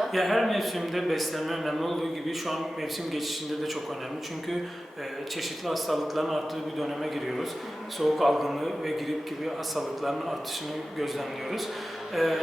fazla. Ya her mevsimde beslenme önemli olduğu gibi şu an mevsim geçişinde de çok önemli. Çünkü e, çeşitli hastalıkların arttığı bir döneme giriyoruz. Soğuk algınlığı ve grip gibi hastalıkların artışını gözlemliyoruz. E,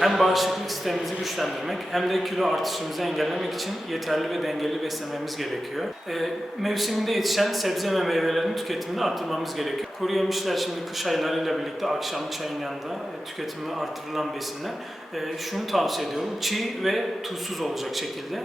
hem bağışıklık sistemimizi güçlendirmek hem de kilo artışımızı engellemek için yeterli ve dengeli beslememiz gerekiyor. E, mevsiminde yetişen sebze ve meyvelerin tüketimini arttırmamız gerekiyor. Kuru yemişler şimdi kış aylarıyla birlikte akşam çayın yanında e, tüketimi artırılan besinler. E, şunu tavsiye ediyorum. Çiğ ve tuzsuz olacak şekilde.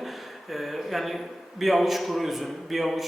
E, yani bir avuç kuru üzüm, bir avuç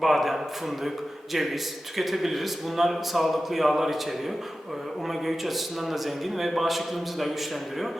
badem, fındık, ceviz tüketebiliriz. Bunlar sağlıklı yağlar içeriyor. E, omega 3 açısından da zengin ve bağışıklığımızı da güçlendiriyor.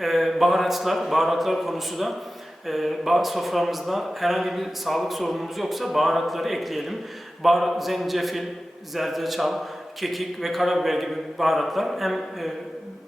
E, baharatlar, baharatlar konusu da e, soframızda herhangi bir sağlık sorunumuz yoksa baharatları ekleyelim. Bahar, zencefil, zerdeçal, kekik ve karabiber gibi baharatlar hem e,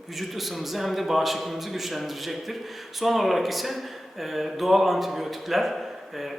vücut ısımızı hem de bağışıklığımızı güçlendirecektir. Son olarak ise e, doğal antibiyotikler,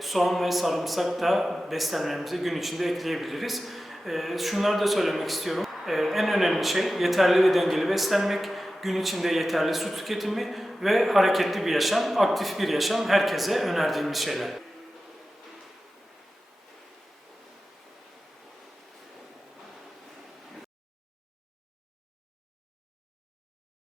soğan ve sarımsak da beslenmemize gün içinde ekleyebiliriz. E, şunları da söylemek istiyorum. E, en önemli şey yeterli ve dengeli beslenmek, gün içinde yeterli su tüketimi ve hareketli bir yaşam, aktif bir yaşam herkese önerdiğimiz şeyler.